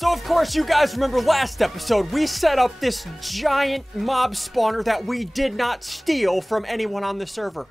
So of course you guys remember last episode, we set up this giant mob spawner that we did not steal from anyone on the server.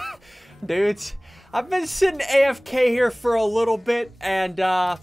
Dudes, I've been sitting AFK here for a little bit and uh,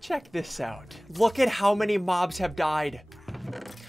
check this out. Look at how many mobs have died.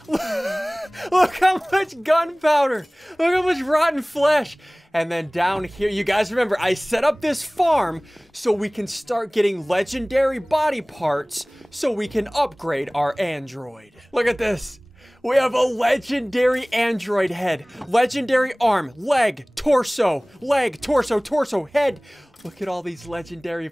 Look how much gunpowder. Look how much rotten flesh. And then down here, you guys remember, I set up this farm so we can start getting legendary body parts so we can upgrade our android. Look at this. We have a legendary android head, legendary arm, leg, torso, leg, torso, torso, head. Look at all these legendary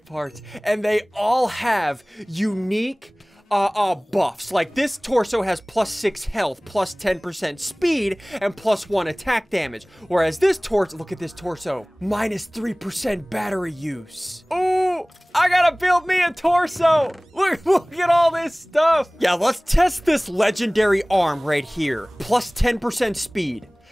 parts. And they all have unique uh, uh, buffs. Like this torso has plus 6 health, plus 10% speed, and plus 1 attack damage. Whereas this torso, look at this torso, minus 3% battery use. Oh, I gotta build me a torso. Look, look at all this stuff. Yeah, let's test this legendary arm right here. Plus 10% speed.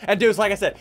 And dudes, like I said,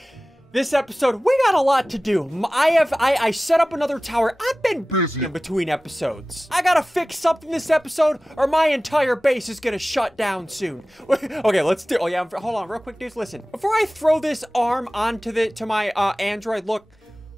this episode, we got a lot to do. I have, I, I set up another tower. I've been busy in between episodes. I gotta fix something this episode or my entire base is gonna shut down soon. okay, let's do, oh yeah, hold on real quick, dudes, listen. Before I throw this arm onto the, to my uh, Android, look,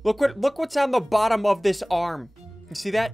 look what, look what's on the bottom of this arm. You see that?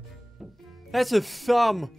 That's a thumb.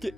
Get,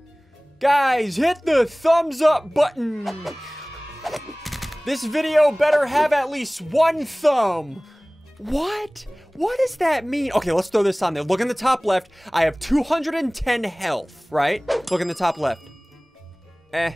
guys, hit the thumbs up button. This video better have at least one thumb. What? What does that mean? Okay, let's throw this on there. Look in the top left. I have 210 health, right? Look in the top left. Eh.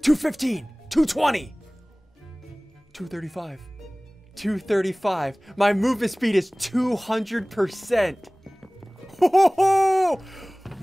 215. 220. 235. 235. My movement speed is 200%.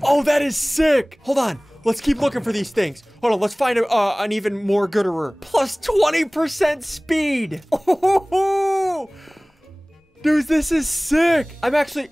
Oh, that is sick. Hold on. Let's keep looking for these things. Hold on, let's find a, uh, an even more gooderer. Plus 20% speed. Oh, Dude, this is sick. I'm actually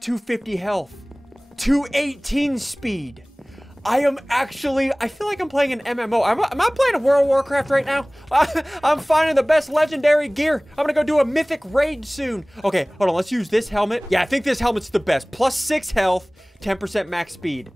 250 health. 218 speed. I am actually, I feel like I'm playing an MMO. Am I, am I playing a World of Warcraft right now? I'm finding the best legendary gear. I'm gonna go do a mythic raid soon. Okay, hold on, let's use this helmet. Yeah, I think this helmet's the best. Plus six health, 10% max speed.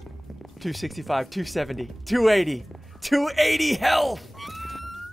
265, 270, 280, 280 health.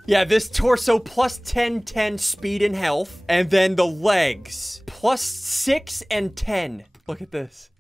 Yeah, this torso plus 10, 10 speed and health. And then the legs plus 6 and 10. Look at this.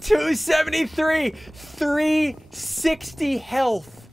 273, 360 health.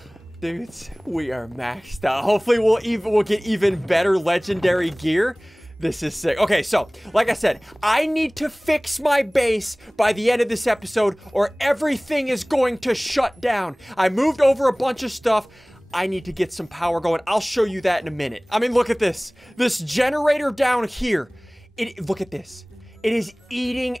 Dudes, we are maxed out. Hopefully we'll even we'll get even better legendary gear. This is sick. Okay, so, like I said, I need to fix my base by the end of this episode or everything is going to shut down. I moved over a bunch of stuff. I need to get some power going. I'll show you that in a minute. I mean, look at this. This generator down here. It, look at this. It is eating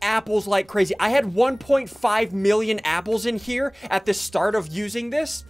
apples like crazy. I had 1.5 million apples in here at the start of using this.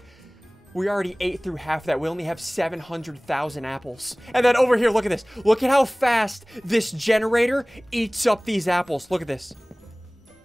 We already ate through half that. We only have 700,000 apples. And then over here, look at this. Look at how fast this generator eats up these apples. Look at this.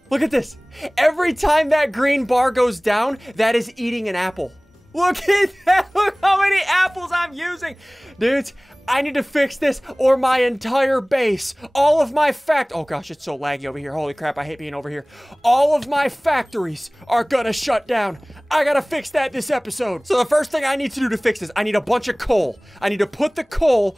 Look at this. Every time that green bar goes down, that is eating an apple. Look at that. Look how many apples I'm using. Dudes, I need to fix this or my entire base, all of my fact- Oh gosh, it's so laggy over here. Holy crap, I hate being over here. All of my factories are gonna shut down. I gotta fix that this episode. So the first thing I need to do to fix this, I need a bunch of coal. I need to put the coal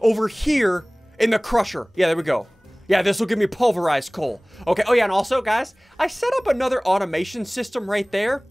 over here in the crusher. Yeah, there we go. Yeah, this will give me pulverized coal. Okay, oh yeah, and also, guys, I set up another automation system right there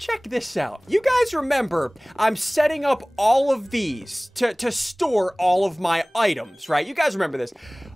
check this out. You guys remember, I'm setting up all of these to, to store all of my items, right? You guys remember this.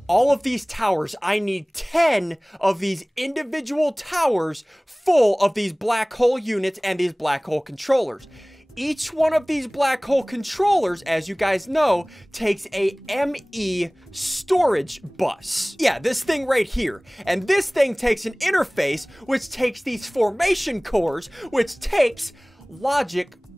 All of these towers, I need 10 of these individual towers full of these black hole units and these black hole controllers. Each one of these black hole controllers, as you guys know, takes a ME storage bus. Yeah, this thing right here. And this thing takes an interface, which takes these formation cores, which takes logic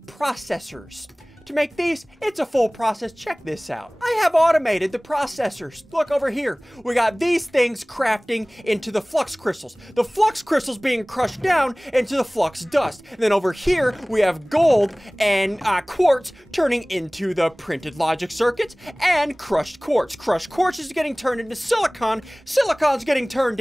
processors. To make these, it's a full process. Check this out. I have automated the processors. Look over here. We got these things crafting into the flux crystals. The flux crystals being crushed down into the flux dust. And then over here, we have gold and uh, quartz turning into the printed logic circuits and crushed quartz. Crushed quartz is getting turned into silicon. Silicon's getting turned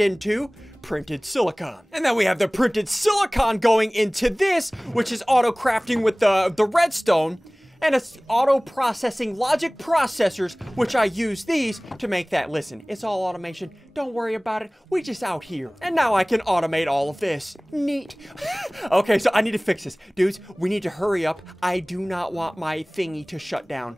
into printed silicon. And then we have the printed silicon going into this, which is auto crafting with the, the redstone and it's auto processing logic processors, which I use these to make that. Listen, it's all automation. Don't worry about it. We just out here. And now I can automate all of this. Neat. okay, so I need to fix this. Dudes, we need to hurry up. I do not want my thingy to shut down.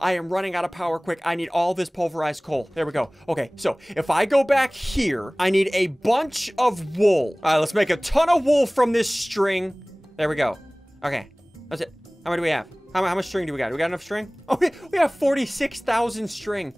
I am running out of power quick. I need all this pulverized coal. There we go. Okay, so if I go back here, I need a bunch of wool. All right, let's make a ton of wool from this string. There we go. Okay, that's it. How many do we have? How, how much string do we got? Do we got enough string? Oh, we, have 46,000 string.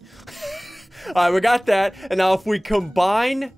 All right, we got that. And now if we combine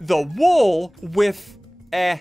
the wool with, eh,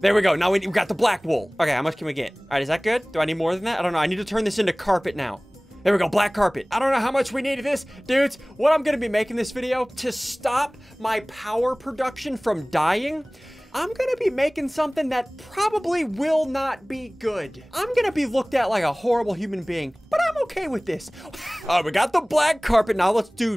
there we go. Now we, we got the black wool. Okay, how much can we get? All right, is that good? Do I need more than that? I don't know. I need to turn this into carpet now. There we go, black carpet. I don't know how much we need of this. Dudes, what I'm gonna be making this video to stop my power production from dying, I'm gonna be making something that probably will not be good. I'm gonna be looked at like a horrible human being, but I'm okay with this. All right, we got the black carpet. Now let's do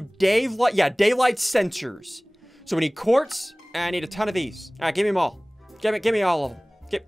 daylight, yeah, daylight sensors. So we need quartz, and I need a ton of these. All right, give me them all. Give me, give me all of them. Give,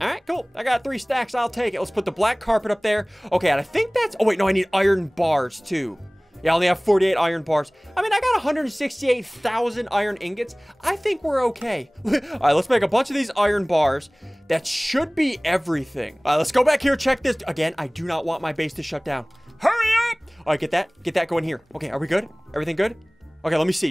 all right, cool. I got three stacks. I'll take it. Let's put the black carpet up there. Okay, and I think that's... Oh, wait, no, I need iron bars, too. Yeah, I only have 48 iron bars. I mean, I got 168,000 iron ingots. I think we're okay. All right, let's make a bunch of these iron bars. That should be everything. All right, let's go back here, check this. Again, I do not want my base to shut down. Hurry up! All right, get that. Get that going here. Okay, are we good? Everything good? Okay, let me see.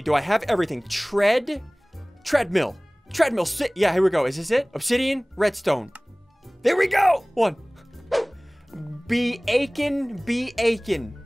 Do I have everything? Tread, treadmill, treadmill. Sit. Yeah, here we go. Is this it? Obsidian, redstone. There we go. One. Be aching, be aching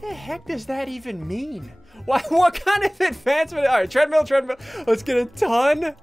the heck does that even mean? What, what kind of advancement? All right, treadmill, treadmill. Let's get a ton.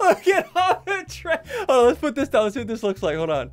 Look at all the tread. Oh, let's put this down. Let's see what this looks like. Hold on.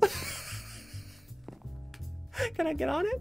Can I get on it?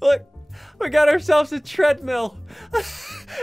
Look, we got ourselves a treadmill.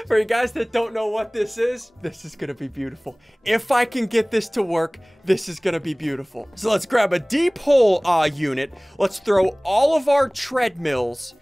For you guys that don't know what this is, this is gonna be beautiful. If I can get this to work, this is gonna be beautiful. So let's grab a deep hole uh, unit. Let's throw all of our treadmills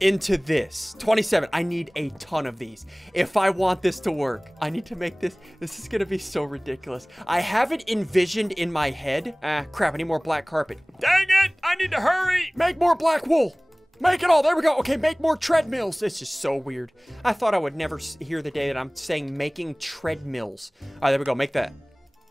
into this 27 i need a ton of these if i want this to work i need to make this this is gonna be so ridiculous i have it envisioned in my head ah crap i need more black carpet dang it i need to hurry make more black wool Make it all. There we go. Okay, make more treadmills. This is so weird. I thought I would never hear the day that I'm saying making treadmills. All right, there we go. Make that.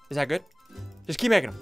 Is that good? Just keep making them.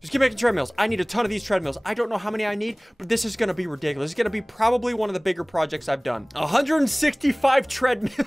Just keep making treadmills. I need a ton of these treadmills. I don't know how many I need, but this is going to be ridiculous. It's going to be probably one of the bigger projects I've done. 165 treadmills.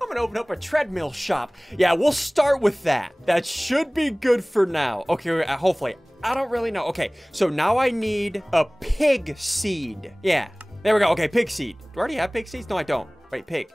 I'm gonna open up a treadmill shop. Yeah, we'll start with that. That should be good for now. Okay, uh, hopefully. I don't really know. Okay, so now I need a pig seed. Yeah, there we go. Okay, pig seed. Do I already have pig seeds? No, I don't. Wait, pig.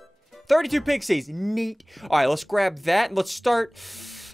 32 pig seeds. Neat. All right, let's grab that. and Let's start...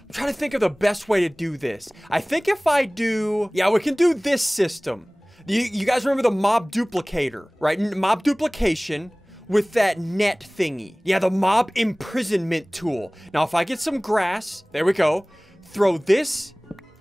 I'm trying to think of the best way to do this. I think if I do... Yeah, we can do this system. You, you guys remember the mob duplicator, right? Mob duplication with that net thingy. Yeah, the mob imprisonment tool. Now, if I get some grass, there we go. Throw this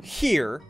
here.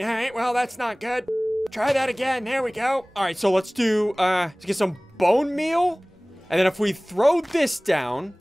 All right, well, that's not good. Try that again. There we go. All right, so let's do, uh, let's get some bone meal. And then if we throw this down,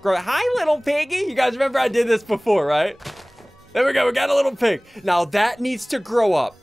grow, hi, little piggy. You guys remember I did this before, right? There we go. We got a little pig. Now that needs to grow up.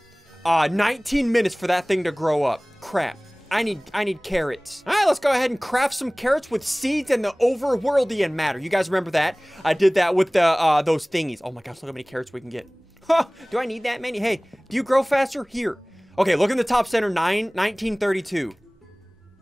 Uh, 19 minutes for that thing to grow up. Crap. I need I need carrots. All right, let's go ahead and craft some carrots with seeds and the overworldian matter. You guys remember that? I did that with the uh, those thingies. Oh my gosh, look how many carrots we can get. Huh, do I need that many? Hey, do you grow faster? Here. Okay, look in the top center, 9, 1932.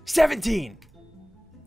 17.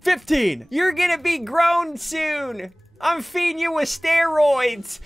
15. You're gonna be grown soon. I'm feeding you with steroids.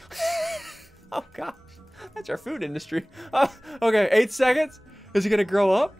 oh gosh, that's our food industry. Uh, okay, eight seconds. Is he gonna grow up?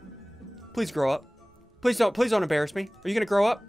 Please grow up. Please don't, please don't embarrass me. Are you gonna grow up?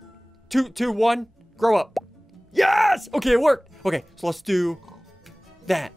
Two, two, one, grow up. Yes! Okay, it worked. Okay, so let's do that.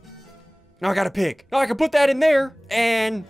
Now I got a pig. Now I can put that in there and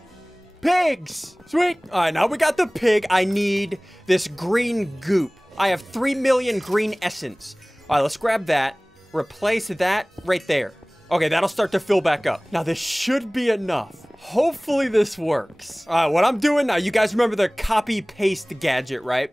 pigs. Sweet. All right, now we got the pig. I need this green goop. I have 3 million green essence. All right, let's grab that. Replace that right there. Okay, that'll start to fill back up. Now, this should be enough. Hopefully this works. All right, what I'm doing now, you guys remember the copy-paste gadget, right?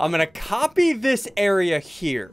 I'm to copy this area here.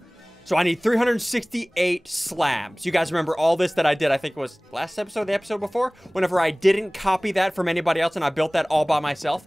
So I need 368 slabs. You guys remember all this that I did, I think it was last episode, the episode before? Whenever I didn't copy that from anybody else and I built that all by myself.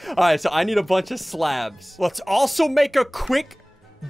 all right, so I need a bunch of slabs. Let's also make a quick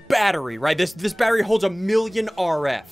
battery, right? This, this battery holds a million RF.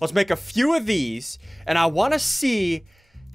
Let's make a few of these, and I want to see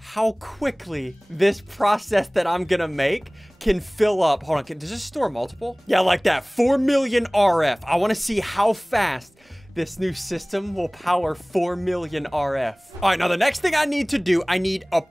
how quickly this process that I'm gonna make can fill up. Hold on, can, does this store multiple? Yeah, like that, 4 million RF. I wanna see how fast this new system will power 4 million RF. All right, now the next thing I need to do, I need a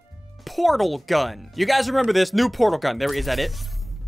portal gun. You guys remember this new portal gun. There, is that it?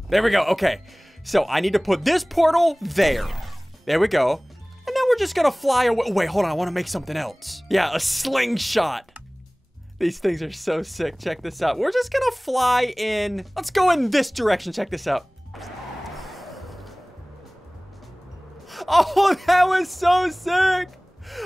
There we go, okay. So I need to put this portal there. There we go. And then we're just gonna fly away. Wait, hold on, I wanna make something else. Yeah, a slingshot. These things are so sick. Check this out. We're just gonna fly in. Let's go in this direction. Check this out. Oh, that was so sick.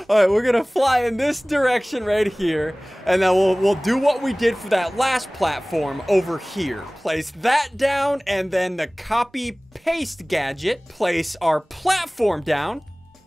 All right, we're gonna fly in this direction right here, and then we'll we'll do what we did for that last platform over here. Place that down, and then the copy paste gadget. Place our platform down,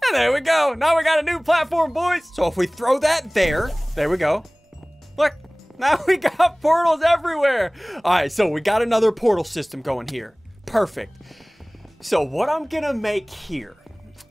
and there we go. Now we got a new platform, boys. So if we throw that there, there we go. Look, now we got portals everywhere. All right, so we got another portal system going here. Perfect. So what I'm gonna make here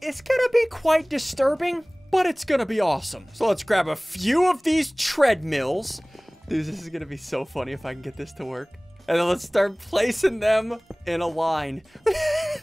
it's gonna be quite disturbing, but it's gonna be awesome. So let's grab a few of these treadmills. Dude, this is gonna be so funny if I can get this to work. And then let's start placing them in a line.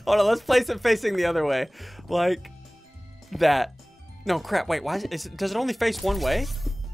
Hold on, let's place it facing the other way. Like that. No, crap, wait, why is it, is it, does it only face one way?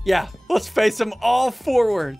Yeah, let's face them all forward.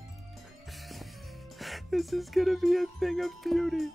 this is gonna be a thing of beauty.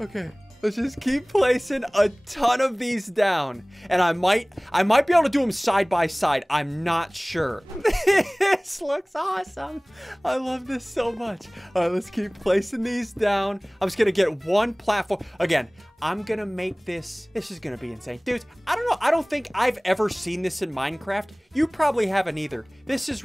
Okay, Let's just keep placing a ton of these down. And I might, I might be able to do them side by side. I'm not sure. this looks awesome. I love this so much. All right, let's keep placing these down. I'm just gonna get one platform. Again, I'm gonna make this, this is gonna be insane. Dudes, I don't know, I don't think I've ever seen this in Minecraft. You probably haven't either. This is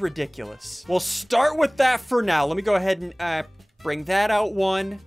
ridiculous. We'll start with that for now. Let me go ahead and uh, bring that out one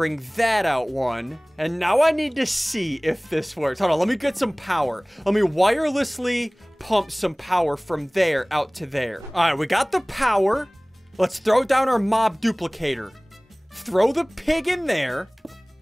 bring that out one. And now I need to see if this works. Hold on, let me get some power. Let me wirelessly pump some power from there out to there. All right, we got the power. Let's throw down our mob duplicator. Throw the pig in there.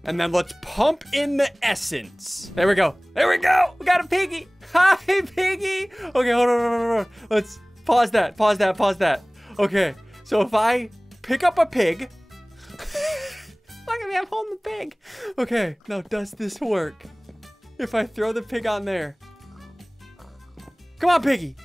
And then let's pump in the essence. There we go. There we go. We got a piggy. Hi, piggy. Okay, hold on, hold on, hold on. Let's pause that, pause that, pause that. Okay, so if I pick up a pig, me, I'm holding the pig. Okay, now does this work? If I throw the pig on there. Come on, piggy.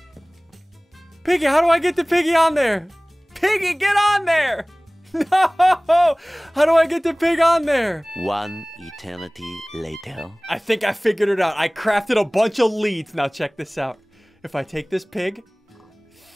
Piggy, how do I get the piggy on there? Piggy, get on there. No! How do I get the pig on there? One eternity later. I think I figured it out. I crafted a bunch of leads. Now check this out. If I take this pig,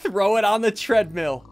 throw it on the treadmill,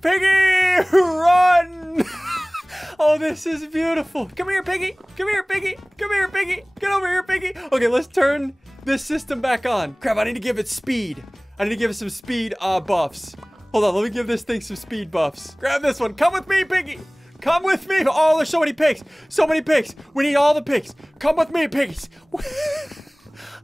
piggy! Run! oh, this is beautiful. Come here, piggy. Come here, piggy. Come here, piggy. Get over here, piggy. Okay, let's turn this system back on. Crap, I need to give it speed. I need to give it some speed uh, buffs. Hold on, let me give this thing some speed buffs. Grab this one. Come with me, piggy. Come with me. Oh, there's so many pigs. So many pigs. We need all the pigs. Come with me, piggies.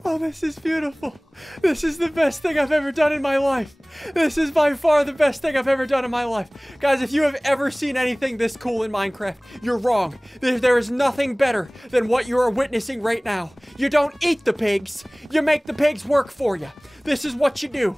Oh, this is beautiful. This is the best thing I've ever done in my life. This is by far the best thing I've ever done in my life. Guys, if you have ever seen anything this cool in Minecraft, you're wrong. There, is nothing better than what you are witnessing right now. You don't eat the pigs. You make the pigs work for you. This is what you do.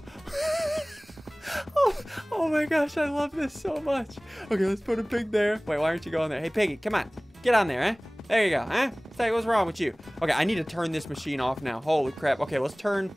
oh, oh my gosh, I love this so much. Okay, let's put a pig there. Wait, why aren't you going there? Hey, piggy, come on. Get on there, eh? There you go, huh? Say, what's wrong with you? Okay, I need to turn this machine off now. Holy crap. Okay, let's turn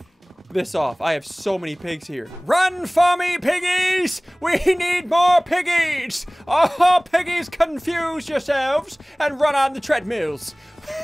this off. I have so many pigs here. Run for me, piggies! We need more piggies! Oh, piggies, confuse yourselves and run on the treadmills.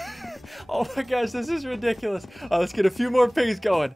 oh my gosh, this is ridiculous. Uh, let's get a few more pigs going.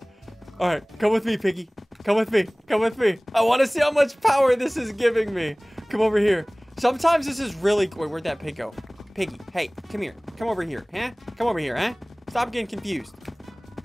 All right, come with me, piggy. Come with me. Come with me. I want to see how much power this is giving me. Come over here. Sometimes this is really... Wait, where'd that pig go? Piggy, hey, come here. Come over here, huh? Come over here, huh? Stop getting confused.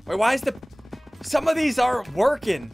Wait, why is the... Some of these aren't working.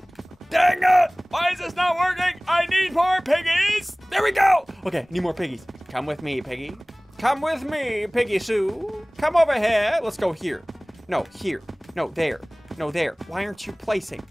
Dang it! Why is this not working? I need more piggies! There we go! Okay, need more piggies. Come with me, piggy. Come with me, Piggy Sue. Come over here. Let's go here. No, here. No, there. No, there. Why aren't you placing?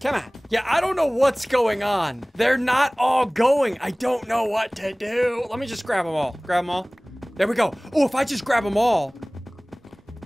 Come on. Yeah, I don't know what's going on. They're not all going. I don't know what to do. Let me just grab them all. Grab them all. There we go. Oh, if I just grab them all.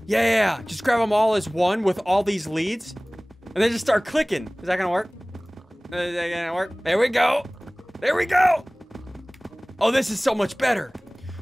Yeah, yeah, yeah. Just grab them all as one with all these leads. And then just start clicking. Is that gonna work? Uh, is that gonna work? There we go. There we go. Oh, this is so much better.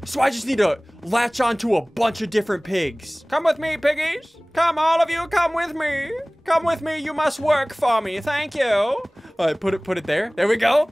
So I just need to latch onto a bunch of different pigs. Come with me, piggies. Come, all of you, come with me. Come with me, you must work for me. Thank you. All right, put it, put it there. There we go.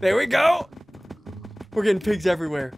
There we go. We're getting pigs everywhere.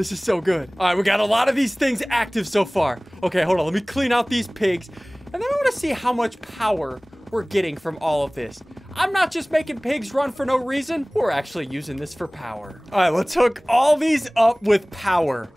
This is so good. All right, we got a lot of these things active so far. Okay, hold on. Let me clean out these pigs. And then I want to see how much power we're getting from all of this. I'm not just making pigs run for no reason. We're actually using this for power. All right, let's hook all these up with power.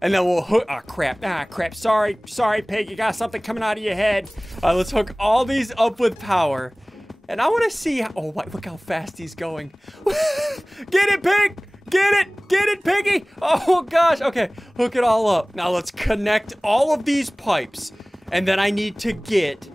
And then we'll hook, ah, crap, ah, crap. Sorry, sorry, pig, you got something coming out of your head. All right, let's hook all these up with power. And I want to see, how, oh, look how fast he's going. Get it, pig! Get it! Get it, piggy! Oh, gosh. Okay, hook it all up. Now let's connect all of these pipes. And then I need to get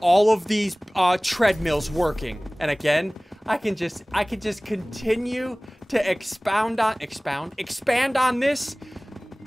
all of these uh, treadmills working. And again, I can just I can just continue to expound on expound expand on this.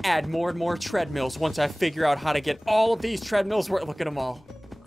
Add more and more treadmills once I figure out how to get all of these treadmills work. Look at them all.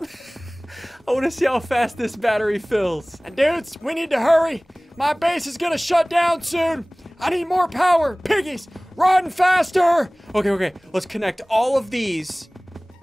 I want to see how fast this battery fills. And dudes, we need to hurry. My base is gonna shut down soon. I need more power. Piggies, run faster. Okay, okay. Let's connect all of these.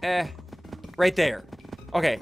Eh, right there. Okay,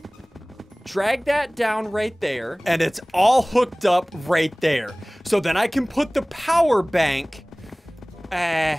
drag that down right there, and it's all hooked up right there. So then I can put the power bank, uh,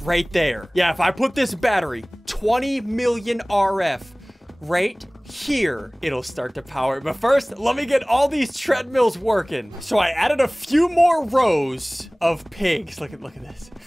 right there. Yeah, if I put this battery, 20 million RF, right here, it'll start to power. But first, let me get all these treadmills working. So I added a few more rows of pigs. Look at, look at this.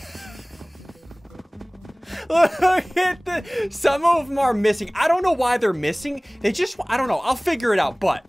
Look at the, some of them are missing. I don't know why they're missing. They just, I don't know. I'll figure it out. But,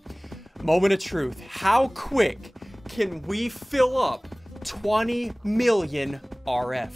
moment of truth. How quick can we fill up 20 million RF?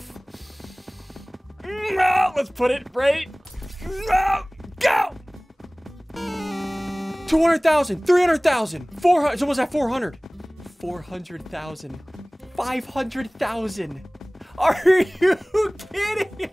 No, mm-hmm. let's put it right. No, go. 200,000, 300,000, 400, it's almost at 400. 400,000, 500,000. Are you kidding?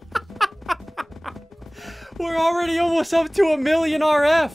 We're already almost up to a million RF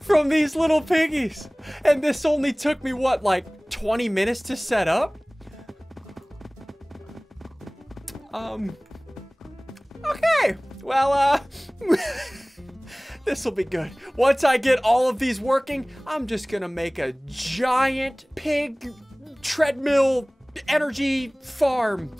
from these little piggies. And this only took me, what, like 20 minutes to set up? Um, okay. Well, uh, this will be good. Once I get all of these working, I'm just gonna make a giant pig treadmill energy farm.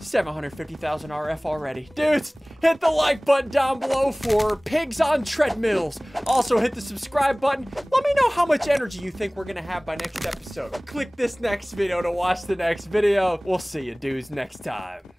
750,000 RF already. Dudes, hit the like button down below for pigs on treadmills. Also, hit the subscribe button. Let me know how much energy you think we're gonna have by next episode. Click this next video to watch the next video. We'll see you dudes next time.